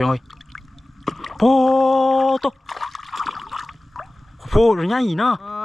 พี่น้อยโอ้ตวโอ้ตัวใหญ่เนาะอ่า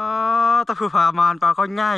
ตะคือพามานปลาก็ใหญ่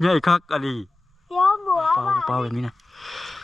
ใหญ่คักอะดิเดี๋ยวบัวเปล่าเปล่าแบบนี้นะ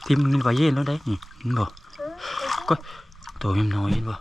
ทีมเงินไปเย็นแล้วได้นี่เห็นบ่ก็ตัวยังน้อยเห็นบ่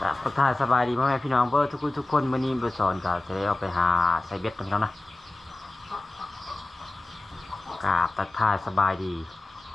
ครับทักทายสบายดีพ่อแม่พี่น้องเบอร์ทุกคนทุกคนวันนี้เบอร์สอนก็จะได้เอาไปหาใส่เบ็ดกันแล้วนะ กราบทักทายสบายดี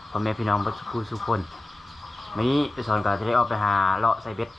พ่อแม่พี่น้องบอร์ทุกคนทุคนวันนี้เบอร์สอนก็จะได้เอาไปหาเลาะใส่เบ็ด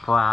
เพราะว่า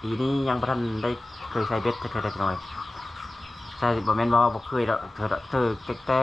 ปีนี้ยังบ่ทันได้เคยใส่เบ็ดจะเคยได้หน่อยใช่บ่แม่นว่าบ่เคยเธอเธอแต่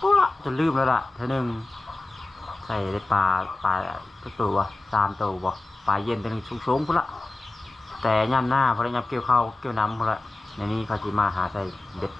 ปุ๊ละจนลืมแล้วล่ะเธอหนึ่งใส่ได้ปลาปลาตัวตัวสามตัวบ่ปลาเย็นตัวหนึงสูงๆพุ่ละแต่ยามหน้าพอได้ยามเกี่ยวข้าวเกี่ยวน้ำพุ่ละในนี้เขาสิมาหาใส่เบ็ด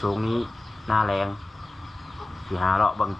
ช่วงนี้หน้าแรงสิหาเลาะบิ่ง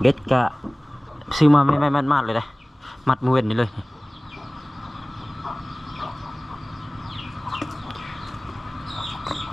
เบ็ดก็ซื้อมาไม่ไม่มัดมัดเลยนะมัดมือเว้นนี่เลย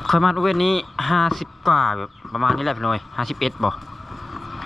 คอยมัดเว้นนี้ห้าสิบกว่าแบบประมาณนี้แหละพี่น้อยห้าสิบเอ็ดบ่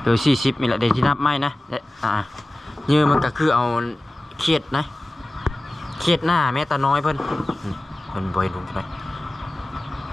หรือสี่สิบนี่แหละเดี๋ยวที่นับไม่นะเอ๊ะอ่าเนื้อมันก็คือเอาเขียดนะ เขียดหน้าแม่ตาน้อยเพิ่นเพิ่นบ่อยลุงไหม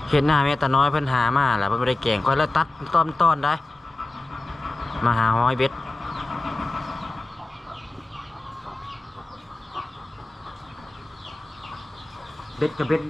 เขียดหน้าแม่ตาน้อยเพิ่นหามาแล้วเพิ่นบ่ได้แกงค่อยแล้วตัดตอนตอนๆได้ มาหาห้อยเบ็ดเบ็ดกับเบ็ด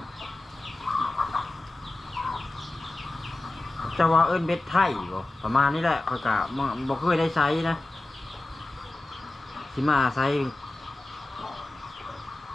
จะว่าเอิ้นเบ็ดไทยบ่ประมาณนี้แหละข้อยกะบ่บ่เคยได้ใช้นะสิมาใช้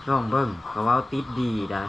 ลองเบิ่งก็ว่าติดดีได้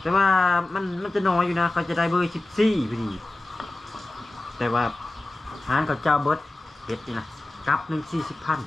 แต่ว่ามันมันจะน้อยอยู่นะ เขาจะได้เบอร์สิบสี่พอดี แต่ว่าหารกับเจ้าเบิร์ดเบ็ดนี่นะกับหนึ่งสี่สิบพัน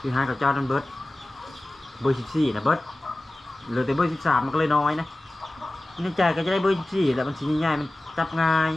คือหารกับเจ้านั้นเบิร์ดเบอร์สิบสี่นะเบิร์ดเหลือแต่เบอร์สิบสามมันก็เลยน้อยนะในใจก็จะได้เบอร์สิบสี่แต่มันสีง่ายๆมันจับง่าย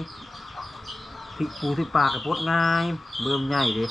ถึกปูถึกปากกับปดง่าย เบอร์มันใหญ่เดิ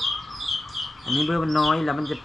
อันนี้เบอร์มันน้อยแล้วมันจะ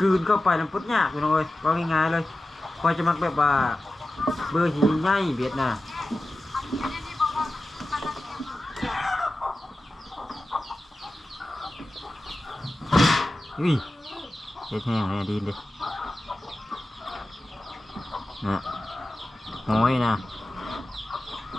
กืนเข้าไปมันปดยากไปเลยว่าง่ายๆเลยคอยจะมักแบบว่าเบอร์หินใหญ่เบ็ดนะอุ้ยเฮ็ดแห้งเลยดีนดินะน้อยนะ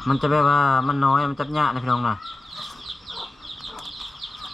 มันจะแบบว่ามันน้อยมันจับยากนะพี่น้องนะ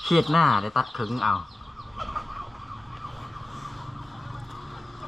เครียดหน้าได้ตัดขึงเอา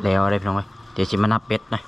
แล้วอะไรพี่น้องเอ้ยเดี๋ยวจิมานับเป็ดนะ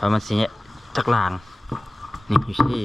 ว่ามันสิจักลาง นี่อยู่ที่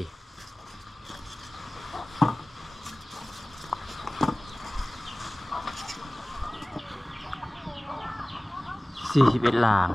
สี่สิบเอ็ดลาง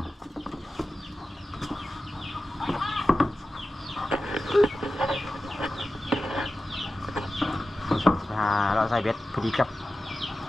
เราใส่เบ็ดพอดีกับ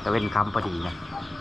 ตะเวนคำพอดีนะ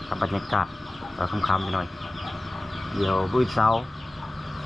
กับบรรยากาศเราคำคำๆไปหน่อย เดี๋ยวบุญเสา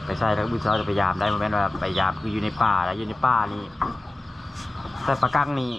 ไปใส่แล้วบุญเสาจะไปยามได้โมเมนต์ว่าไปยามคืออยู่ในป่าแล้วอยู่ในป่านี่ใส่ปลากั้งนี่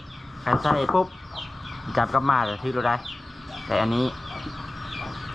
ใครใส่ปุ๊บจับกลับมาจะถือเราได้ แต่อันนี้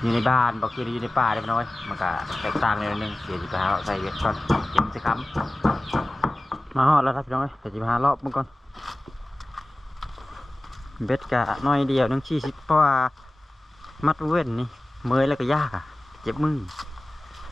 อยู่ในบ้านบอกคืออยู่ในป่าได้ไหมน้อยมันก็แตกต่างเลยนิดนึงเดี๋ยวจะไปหาใส่เวทก่อนเก็บสิครับมาฮอดแล้วครับพี่น้องเอ้ยเดี๋ยวจะไปหาเรอบมึงก่อน เบ็ดกะน้อยเดียวนึงชี้สิบเพราะว่ามัดเว้นนี่เมื่อยแล้วก็ยากอะ เจ็บมือ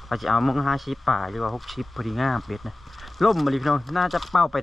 เราจะเอามงห้าชิปป่าหรือว่าหกชิปพอดีงามเบ็ดนะล่มมาดิพี่น้องน่าจะเป้าไป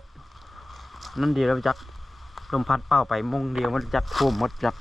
นั่นเดียวแล้วจักลมพัดเป้าไปมงเดียวมันจักท่วมมดจัก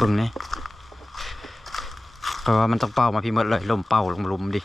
บิ่งนี่เพราะว่ามันต้องเป่ามาพี่หมดเลยลมเป่าลงลุมดิ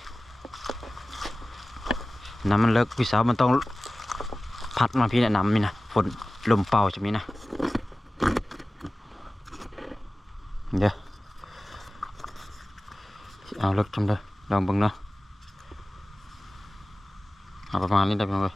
น้ำมันเลิกพี่สาวมันต้อง พัดมาพี่แนะนำนี่นะฝนลมเป่าจะมีนะเดี๋ยวเอาเลิกจำเลยลองบิ่งเนาะเอาประมาณนี้ได้ไหมเว้ย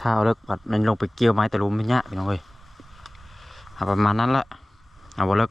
ถ้าเอาเลิกปัดมันลงไปเกี่ยวไม้แต่ลุมไม่ยะพี่น้องเว้ยเอาประมาณนั้นละเอาบอเลิก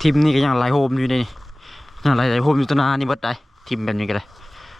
ทีมนี่ก็ยังไลายโฮมอยู่นี่ ยังไหลายโฮมอยู่ตัวนานี่เบิดได้ทีมแบบนี้ก็ได้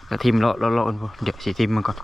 ก็ทิมเลาะเลาะเลาะกันพอเดี๋ยวสิทิมมันก่อน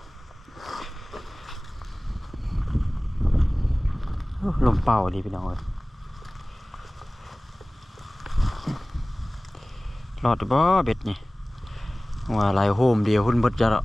ลมเป่าดีพี่น้องเอ้ยรอดบ่เบ็ดนี่ว่าลายโฮมเดียวหุ่นเบดจะละ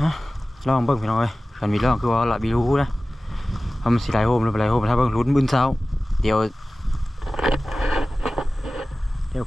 ฮะลองเบิ่งพี่น้องเอ้ยคันมีลองคือว่าละบีรู้นะทำสิลายโฮมหรือบ่ลายโฮมถ้าเบิ่งลุ้นบึ้นเช้า เดี๋ยว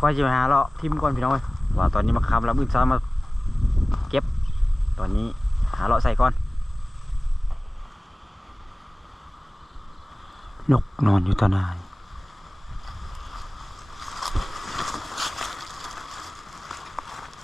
ค่อยจะมาหาเลาะทิมก่อนพี่น้องเอ้ยว่าตอนนี้มาคำแล้วบึ้นเช้ามาเก็บ ตอนนี้หาเลาะใส่ก่อน นกนอนอยู่ตะนาย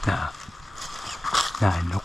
น่ะน่านก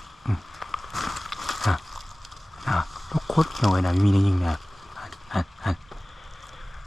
อะน่ะนกคดหน่อยนะไม่มีนยิงนะหันหันหัน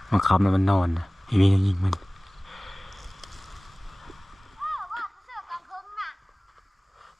มันคำแล้วมันนอนนะไม่มีนยิงมัน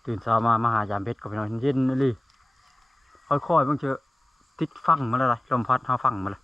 ตื่นเช้ามามาหายามเพชรกับพี่น้องเย็นเลยค่อยๆบ้างเชอะติดฟังมาแล้วลมพัดหาฟังมาเลย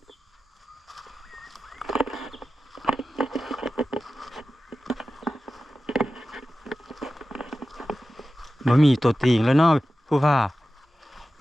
มันมีตัวตีงแล้วเนาะผู้ผ้า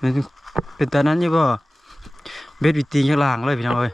มันเป็นตอนนั้นยี่บ่เบ็ดวิตีงข้างล่างเลยพี่น้องเอ้ย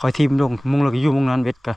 คอยทีมลงมุงเราก็อยู่มุงนั้นเบ็ดกัน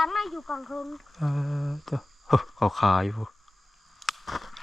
านน่าอยู่กลางคืนเออเจ้าเฮ้ยเขาขายอยู่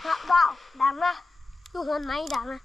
ฮะว้าวดังนะอยู่เหินไหมดังนะ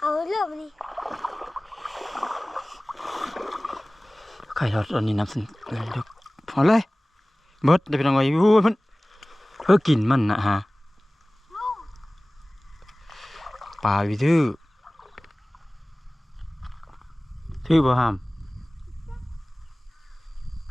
เอาเรื่องมานี่ไข่ทอดอันนี้น้ำสิเดี๋ยวพอเลยเบิดเดี๋ยวไปทำไงอยู่มันเพื่อกินมันนะฮะปลาวิทื่อทื่อบ่ห้าม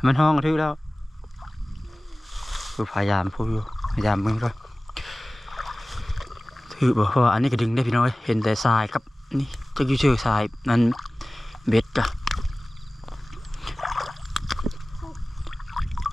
มันห้องทื่แล้วคือพยายามพูดอยู่พยายามมึงก็ทื่อบ่เพราะว่าอันนี้ก็ดึงได้พี่น้อยเห็นแต่ทรายกับนี่จะอยู่ชื่อทรายนั้นเบ็ดจ้ะ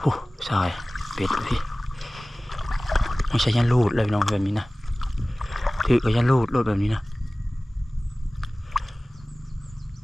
โอ้ใช่เป็ดพี่ต้องใช้ยันรูดเลยพี่น้องแบบนี้นะถือกับยันรูดรูดแบบนี้นะ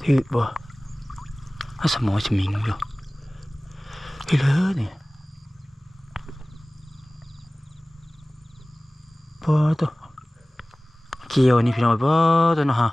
ถือบ่ถ้าสมองสมิงอยู่ เฮ้ยเลยเนี่ยบ่ตัวเกี่ยวนี่พี่น้องบ่ตัวนะฮะ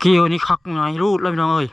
เกี่ยวนี่คักไงรูดเลยพี่น้องเอ้ย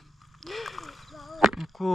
โอ้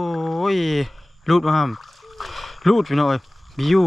ยรูดมาห้ามรูดพี่น้องเอ้ยบิว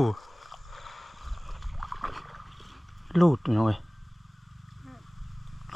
รูดพี่น้องเอ้ย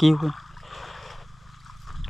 กิ้ว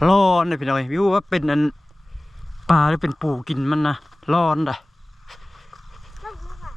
ร้อนเลยพี่น้องเอ้ยบิวว่าเป็นอันปลาหรือเป็นปูกินมันนะ ร้อนได้เรื่องนี้ค่ะ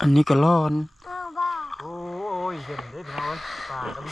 อันนี้ก็ร้อนอ้าวบ้าโอ้ยเห็นได้พี่น้องเอ้ยปลากับ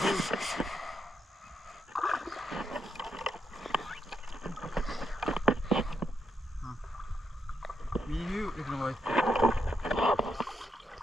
บิวบิวเล็กน้อย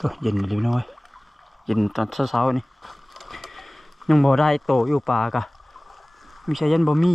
ก็เย็นเลยพี่น้อย กินตอนเช้าๆนี่ยังบ่ได้โตอยู่ปลากะมีชายันบ่มี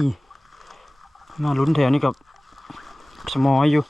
มาลุ้นแถวนี้กับสมอยอยู่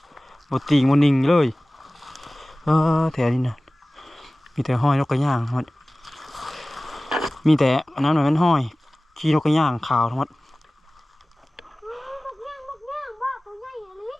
บ่ตีงบ่นิ่งเลยเออแถวนี้นะมีแต่ห้อยนกกระย่างทั้งหมดมีแต่อันนั้นมันห้อยขี้นกกระย่างขาวทั้งหมด อืมบักย่างบักย่างบ้าตัวใหญ่อย่างนี้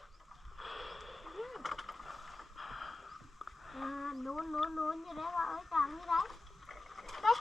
อ่าโน้นโน้นโน้นอยู่ได้ว่าเอ้ยจางนี่ได้เด้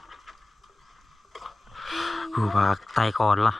กูพาไตก่อนล่ะ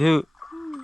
คืออืม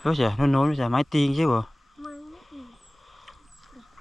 เขาใช่โน้นๆไม่ใช่ไม้ตีงใช่ป่ะไม่อืม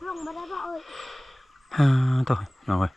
ลงมาได้ป่ะเอ้ยฮ่าตัวน้อย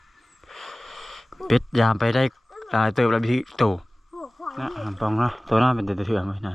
เป็ดยามไปได้หลายเติบแล้วพี่โตหัวขวายนะนี่หำปองนะตัวหน้าเป็นแต่เถื่อนไว้นะ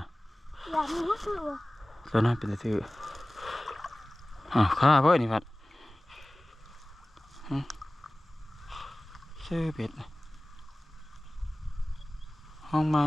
อยากมีหัวเสือตัวหน้าเป็นแต่เถื่อนอะข้าเพื่อนนี่พัด หึชื่อเป็ดห้องไม้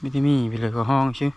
ไม่ได้มีไปเลยก็ห้องชื่อ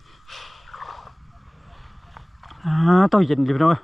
อ่าตัวเย็นดีพี่น้อย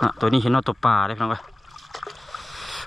อะตัวนี้เห็นว่าตัวป่าได้พี่น้องเอ้ย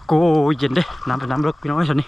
โก้เย็นเด้น้ำเป็นน้ำลึกพี่น้อยสันนี่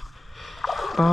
ปลา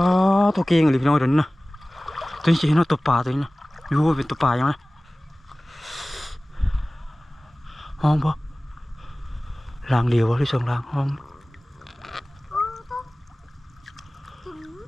ตัวเก่งเลยพี่น้อยตัวนี้นะตัวนี้เห็นว่าตัวปลาตัวนี้นะอยู่เป็นตัวปลายังไงห้องบ่ ลางเดียววะหรือสองลางห้อง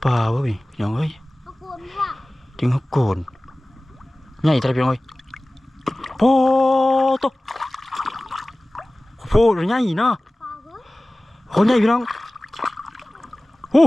ปลาวะพี่พี่น้องเอ้ยจึงเขาโกนใหญ่แต่พี่น้องเอ้ยโอ้ตัวโอ้โหใหญ่เนาะปลาเฮ้ยโหใหญ่พี่น้องโอ้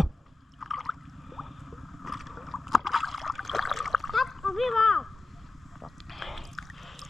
ครับอาพี่าว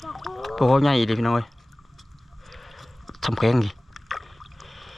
บอกโอ้ตัวใหญ่เลยพี่น้องเอ้ยทำแข็งดิ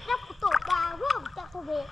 นับกูตกปลาเพิ่มจากกูเบก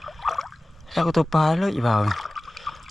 ก็ตัวปลาเลยอีบ่าว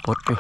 ปลดอยู่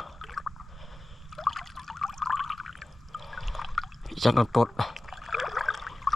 จังกันปลด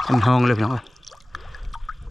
ทำห้องเลยพี่น้องเอ้ย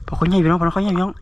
พอเขาใหญ่พี่น้องพอเขาใหญ่พี่น้อง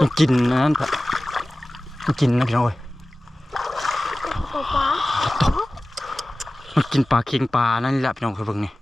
มันกินนะนั่นพะมันกินนะพี่น้องเอ้ย ตกปลา มัน กินปลาเค็งปลานั่นแหละพี่น้องเคยเบิ่งนี่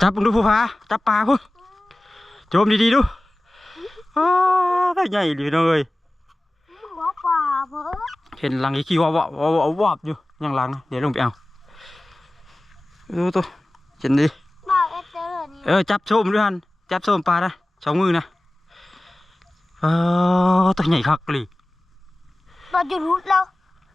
จับมึงดูผู้พาจับปลาพุ่นโจมดีๆดูอ้าได้ใหญ่ดีพี่น้องเอ้ยหัวปลาเพิ่มเห็นหลังอีขี้ว่าว่าว่าว่าว่าบอยู่ยังหลังนะเดี๋ยวลงไปเอาดูตัวเห็นดิบ่าวเอสเตอร์นี่เออจับโชมด้วยฮันจับโชมปลานะสองมือนะเออตัวใหญ่คักเลยเราจะรุดแล้ว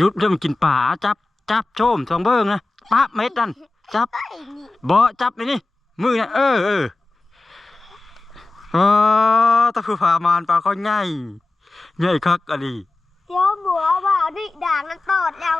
รุดเริ่มนกินปลาจับ จับโชมสองเบิ้งนะปะเม็ดนั่นจับไอ้นี่บ่จับไปนี่มือนะเออเออเออตะคือพามานปลาเขาใหญ่ใหญ่คักอะดิเดี๋ยวบัวบ่าวดิด่างกันตอดแล้ว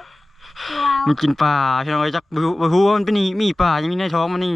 ว้าวมันกินปลาพี่น้องไอ้จักบฮูบฮูว่ามันเป็นนี่มีปลาอย่างนี้ในท้องมันนี่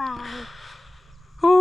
ปลาโอ้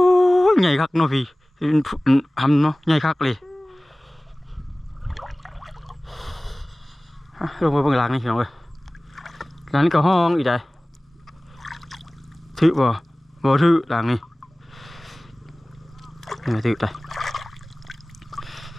ยใหญ่คักเนาะพี่เป็นผู้ทำเนาะใหญ่คักเลยอะ ลงไปเบื้องหลังนี่พี่น้องเอ้ยหลังนี้ก็ห้องอีกได้ถือบ่บ่ถือหลังนี่นี่มาถือไป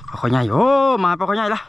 ปลาเขาใหญ่โอ้มาปลาเขาใหญ่ละ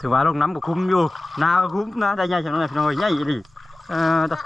ถือว่าลงน้ำก็คุ้มอยู่นาก็คุ้มนะได้ใหญ่จังเลยพี่น้องเอ้ยใหญ่อีหลีเออตะ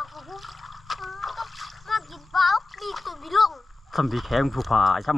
มากินเปล่าดีตุ่มพี่ลงทำดีแข็งผู้ผาช่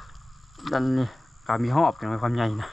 ำดันนี่การมีหอบอย่างไรความใหญ่นะ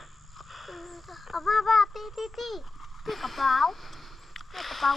เอามาบ้าตีตีตีตีกระ เป๋าตีกระเป๋า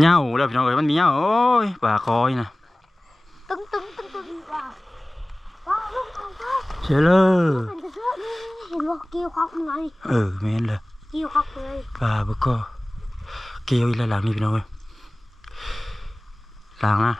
เหย้าแล้วพี่น้องเอ้ยมันมีเหย้าโอ้ยปลาคอยนะตึงตึงตึงตึงว้าวว้าวลูกเอาว้าวเชื่อเลยมันจะเชื่อนี่เห็นว่าเกี่ยวข้องไงเออแม่นเลยเกี่ยวข้องเลยปลาบุกก็เกี่ยวอีกแล้วหลังนี่พี่น้องเอ้ยหลังอะ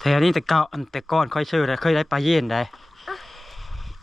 แถวนี้แต่เก่าอันแต่ก้อนค่อยเชื่อได้เคยได้ปลาเย็นได้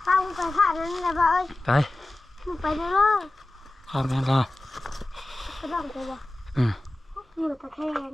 ป้ามึงไปผ่านนั้นเลยป่ะเอ้ยไปมึงไปเด้อ ข้ามแม่นละไปลองไปบ่อืมอยู่ตะแคง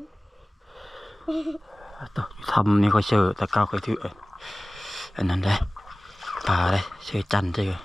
ต่ออยู่ทำนี่ค่อยเชื่อแต่เก่าค่อยถืออันอันนั้นได้ปลาได้เชื่อจันทร์เชื่อ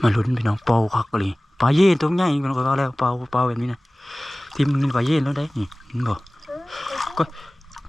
มาลุ้นพี่น้องเป่าคักเลยปลาเย็นตัวใหญ่กันก็เอาแล้วเป่าเป่าแบบนี้นะทีมนึงปลาเย็นแล้วได้นี่เห็นบ่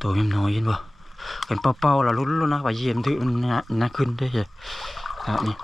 ตัวมันน้อยเห็นบ่เห็นเป่าๆแล้วลุ้นแล้วนะว่าเยี่ยมถือมันนะนะขึ้นได้เลยอะนี่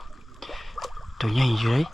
ตัวใหญ่อยู่เลย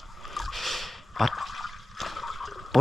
ปัดปล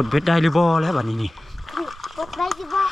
ดเบ็ดได้หรือบ่แล้วบัดนี้นี่ปกได้จิบ่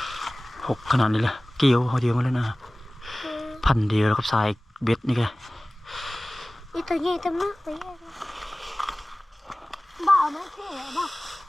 หกขนาดนี้ละเกี่ยวเขาเดียวมาแล้วนะพันเดียวแล้วกับสายเบ็ดนี่แกอีตัวใหญ่ตำนึกไปยังบ้าไม่เท่บ้า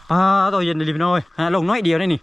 ปลาตัวเย็นดีพี่น้อยฮะลงน้อยเดียวได้นี่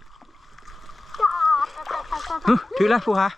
จ้าตาตาตาตาฮึถือแล้วผู้ฮะ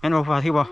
งั้นบอกผู้ฮะถือบ่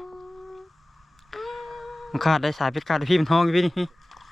มันขาดได้สายเบ็ดขาดได้พี่มันห้องอยู่พี่นี่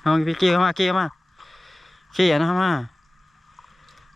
ห้องอยู่พี่เกี่ยวเข้ามาเกี่ยวเข้ามาเกี่ยวนะเข้ามา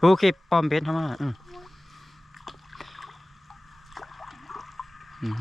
โอเคปอมเบ็ดเข้ามาอืม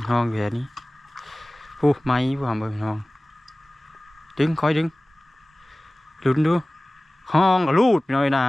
ห้องแบบนี้ผู้ไม้ผู้ทำบนห้อง ดึงคอยดึงลุ้นดู ห้องก็รูดหน่อยนะ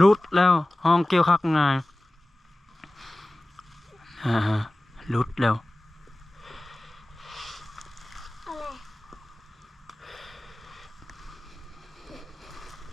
รูดแล้ว ห้องเกี่ยวคักงานอ่าฮะรูดแล้ว อะไร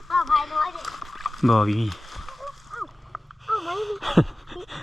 บ้าภายน้อยดิ บ่มีเอ้าไม่มี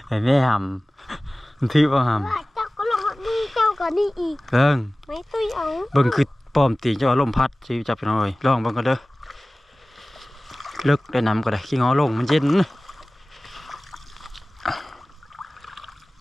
ไอ้แม่หำมันที่ว่าหว่าเจ้าก็ลงนี่เจ้าก็นี่อีกำเบิ่งไม่ตุ้ยเอาเบิ่งคือป้อมตีนเจ้าว่าลมพัดสิจับไปหน่อยลองเบิ่งกันเด้อเลิกได้นำก็ได้ขี้งอลงมันเย็น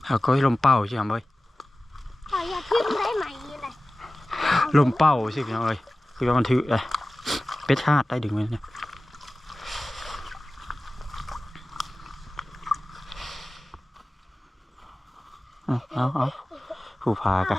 เอาก็ให้ลมเป่าใช่ไหมเอ้ยขออย่าทิ้งได้ไหมนี่เลยลมเป่าสิพี่น้องเอ้ยคือว่ามันถือเลยเป็ดชาติได้ดึงไว้เนี่ย เอาเอาผู้พากะ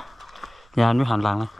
ยานไม่หันหลังนะ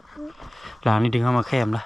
หลังนี่ดึงเข้ามาแคมละ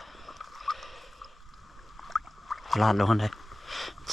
ลาดลงกันเลย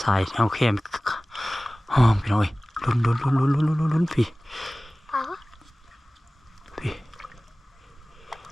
ส่เอาแคมหอมไปหน่อยลุ้นลุ้นลุ้นลุ้นลุ้นลุ้นลุ้นฟีฟี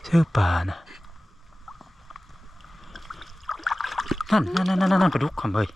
เชื่อป่านะนั่นนั่นนั่นนั่นนั่นปลาดุกขำเลย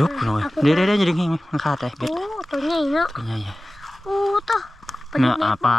ปลาดุกพี่น้อยเดี๋ยวเดี๋ยวเดี๋ยวอย่าดึงให้มันมันขาดได้เบ็ดโอ้ตัวใหญ่เนาะเป็นไงอะโอ้ตัวเนี่ยอ่าปลา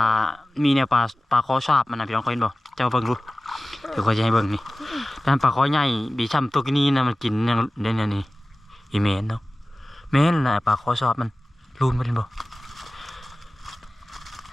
มีเนี่ยปลาปลาคอชาบมันนะพี่น้องเคยเห็นบ่เจ้าเบิ่งดูเดี๋ยวคอยจะให้เบิ่งนี่ด้านปลาคอใหญ่บีช่ำตัวกินี้นะมันกินเนี่ยเด่นเนี่ยนี่อีเมนเนาะเมนน่ะปลาคอชาบมันรูนมาเห็นบ่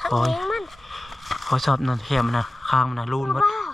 ทำเองมันคอชาบนั่นแคมมันนะข้างมันนะรูนหมดว้าว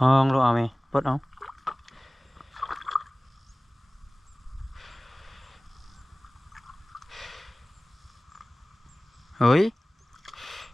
ห้องลูกเอาไหมปลดเอา เฮ้ย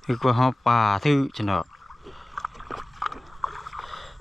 คือกว่าหอป่าทื่อจันดอก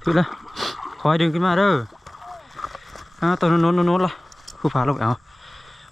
ทื่อละคอยดึงขึ้นมาเด้ออ่าตัวโน้นโน้นโน้นละผู้พาลงเอา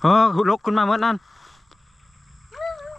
เออลกขึ้นมาเมื่อนั้น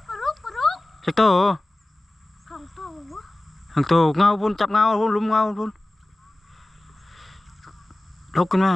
ปลาลูกปลาลูกจักโตของตัวหังโตเงาพุ่นจับเงาพุ่นลุมเงาพุ่นลกขึ้นมา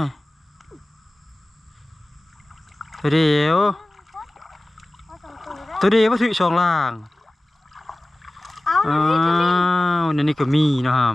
ตัวเดียวเอาสอง ตัวได้ตัวเดียวมาถือช่องล่างเอาอ้าเดี๋ยวนี้จะมีวนั่นนี่ก็มีเนาะฮะ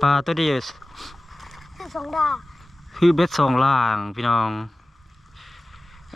ปลาตัวเดียวคือสองดาคือเบ็ดสองล่างพี่น้อง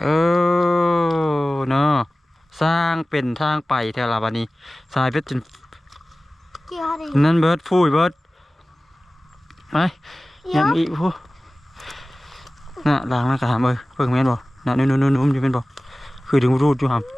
เออเนาะสร้างเป็นทางไปแถวลาบานี้สายเบ็ดจนเกี่ยวดินั่นเบิดฟูยเบิดไปเกี่ยยัวงอีกผู้น่ะล้างหน้ากระหามเอ้ยเพิ่งแม่นบ่น่ะนุ่นนุ่นนุ่มอยู่เป็นบ่คือดึงรูดอยู่หำ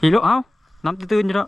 Thì lúc áo, Nắm tư tư như đó.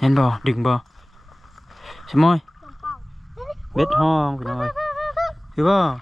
Nhanh bò Đừng bò Xem ơi. Biết ho phải nói Hiểu không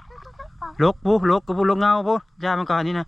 Lốt vô Lốt vô Lốt ngao vô Ra mà cả đi nè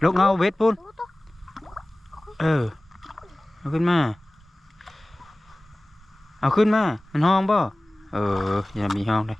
Lốt ngao biết vô Ừ. Tôi มันห้องบ่เออ อย่ามีห้องเลย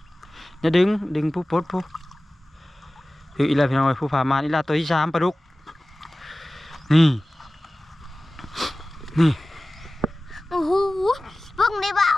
อย่าดึง ดึงผู้ปดผู้คืออีลาพี่น้องผู้พามาอีลาตัวที่สามปลาดุก นี่ นี่โอ้โหเบิ่งได้เปล่า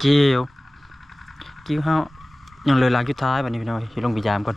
เกี่ยวเกี่ยวเฮายังเลยหลังจุดท้ายบัดนี้พี่น้อยสิลงไปยามก่อน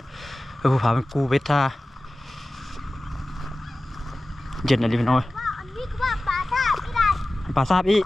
เออผู้พามันกูเบ็ดท่าเย็นอะไรพี่น้อยว่าอันนี้ก็ว่าปลาซ่าไม่ได้ปลาซาบอี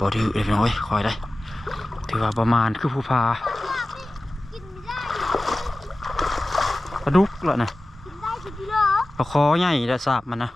บ่ถือเลยพี่น้อยคอยได้ ถือว่าประมาณคือผู้พา กินไม่ได้ ปลาดุกล้วนะกินได้สิพี่เหรอปลาคอใหญ่และสาบมันนะ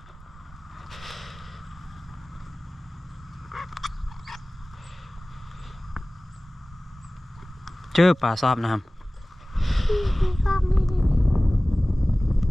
เจอปลาซาบนะครับ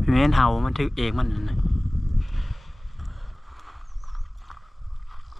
พี่เม้นเห่ามันถือเองมันนั่นนะ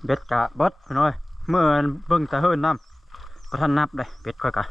เบ็ดกะเบิดพี่น้อยเมื่อเบิ่งตาเฮิรนน้ำประทันนับเลยเบ็ดค่อยกะ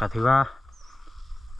ก็ถือว่า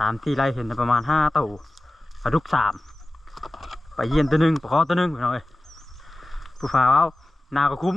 ตามที่ไล่เห็นน่ะประมาณห้าตัวปลาดุกสามไปเยียนตัวหนึ่งปลาคอตัวหนึ่งพี่น้อยผู้ฝ่าเอาหนาก็คุ้ม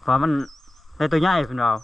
เพราะมันได้ตัวใหญ่พี่น้อง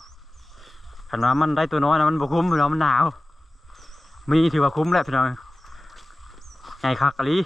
ขันว่ามันได้ตัวน้อยนะมันบ่คุ้มพี่น้องมันหนาวมีถือว่าคุ้มแหละพี่น้องใหญ่คักอะลี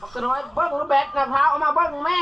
บอกตัวน้อยเบิ้งรูปแบบนะพร้าวเอามาเบิ้งแม่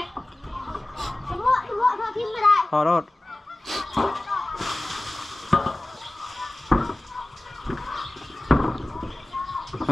สมมติสมมติเธอทิ้งไม่ได้พอโลด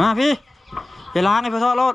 มาพี่ไปล้างไอ้พอทอดโลด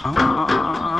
เอาเอาเอาเอา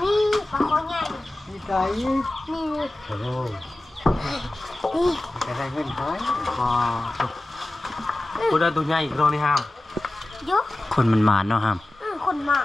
นี่ปลาคอใหญ่ดีใจนี่โอ้โหนี่กระไรเงินหายว้ากูได้ตัวใหญ่อีกตัวนี้ห้ามเยอะคนมันมานเนาะครับอืมคนมา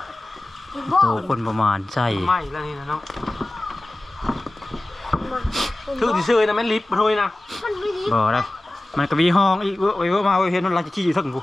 โตคนประมาณใช่ไม่แล้วนี่นะเนาเห็น ถือสิซื้อนะแม่นลิฟต์บ่เฮ้ยนะมันไม่บ่ได้มันก็มีห้องอีกเว้ยเว้ยมาเห็นมันลังจะขี้อยู่เทึ่งกู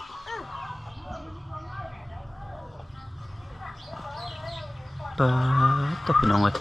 ปะดตบพี่น้องเว้ย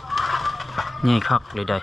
นี่คับเลยได้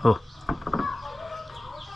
โอ้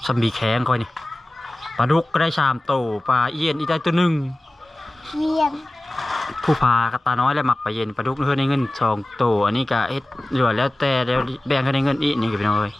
สมีแข็งค่อยนี่ปลาดุกก็ได้ชามโตปลาเอี้ยนอีกได้ตัวหนึ่ง เวียน ผู้พากระตาน้อยและหมักปลาเย็นปลาดุกเฮือในเงินสองโตอันนี้ก็เฮ็ดเหลือแล้วแต่แล้วแบ่งให้ในเงินอีกนี่ก็พี่น้องเลย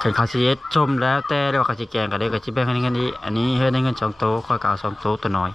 เห็นเขาสิเฮ็ดชมแล้วแต่แล้วาเขาสิแกงก็ได้ก็สิแบ่งให้ในเงินอีกอันนี้เฮือในเงินสองโตค่อยก็เอาสองโตตัวน้อย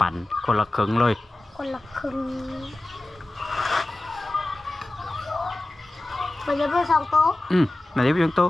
ปั่นคนละครึ่งเลย คนละครึ่งมันจะเป็นสองโต๊ะอืมนาฬิกายังโต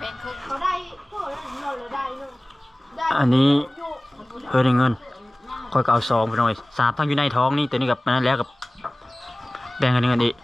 แบ่งครึ่งเขาได้พวกนั้นเราเลยได้นึงได้อันนี้เพื่อได้เงิน ค่อยก็เอาซองไปหน่อยสามทั้งอยู่ในท้องนี่ตัวนี้กับอันนั้นแล้วกับแบ่งกันเงินอีก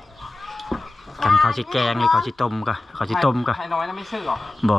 กันเขาสิแกงหรือเขาสิต้มกะเขาสิต้มกะให้น้อยนะไม่ซื้อหรอบ่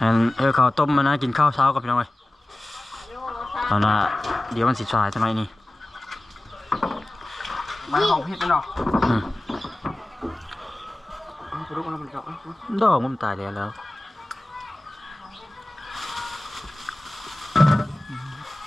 อันเออเขาต้มมานะกินข้าวเช้ากับพี่น้องเลยตอนน่ะเดี๋ยวมันสิสายทำไมนี่มันของผิดนะเนาะอืมไปดูกันแล้วมันเจาะดอกมันตายแล้วแล้ว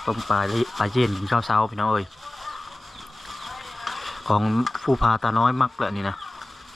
ต้มปลาลิปลาเย็นกินข้าวเช้าพี่น้องเอ้ยของผู้พาตาน้อยมักเลยนี่นะ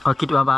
ก็คิดว่าบะ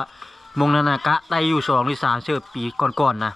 มงนั้นนะกะได้อยู่สองหรือสามเชื่อปีก่อนๆนะ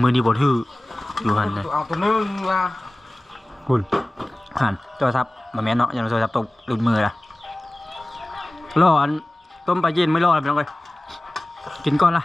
มือนี้บดฮืออยู่หันนะเอาตัวหนึงละคุณหันโทรศัพท์มาแม่นเนาะอยังโทรศัพท์ตกหลุดมือละรออันต้มปลาเย็นไม่รอเลยพี่น้องเอ้ยกินก่อนละ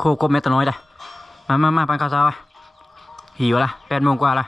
โคกบแม่ตาน้อยได้มามามาปันข้าวเช้าไปหิวละแปดโมงกว่าละ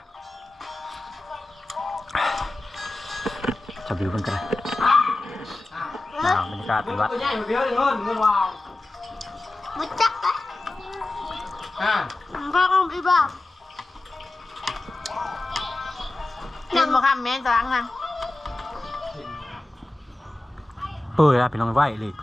จะบิวมันกันเลยอ่าบรรยากาศมึในงวัดตัวใหญ่เบี้ยวเลยเงินเงินวาวมุดจักอะอ่าพ่อของพี่บ้าเห็นบ่ค่ะแม่นจะล้างนะเปิดแล้วพี่น้องไหวเลย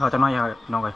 เราจะ น้อยน้องเลย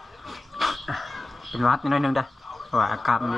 เป็นวัดนิดหน่อยหนึงได้ว่าอากาศมัน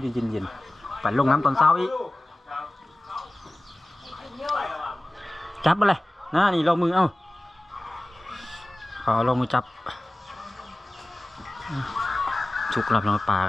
เย็นเย็นๆไปลงน้ำตอนเช้าอีกจับมาเลยนะนี่ลงมือเอ้าขอลงมือจับชุกหลับลงปลา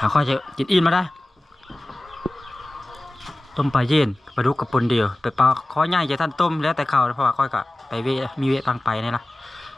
หาข้อจะกินอินมาได้ ต้มปลาเย็นปลาดุกกับปนเดียวไปปลาข้อใหญ่จะท่านต้มแล้วแต่เขาเพราะว่าค่อยกะไปเวมีเวะทางไปนี่ละ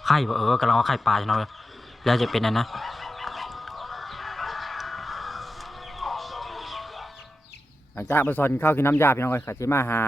ไข่เออกำลังเอาไข่ปลาจะน้อยแล้วจะเป็นอันนะหลังจากไปสอนข้าวกินน้ำยาพี่น้องก็ขาจิมาหา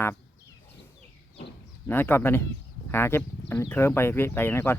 นั่นก่อนไปนี่หาเก็บอันเคิร์มไปพี่ไปนั่นก่อน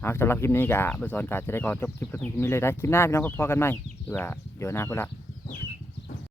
เอาสำหรับคลิปนี้กะไปสอนกะจะได้ก่อนจบคลิปนี้เลยได้คลิปหน้าพี่น้องก็พอกันไหมหรือว่าเดี๋ยวหน้าพุ่ละ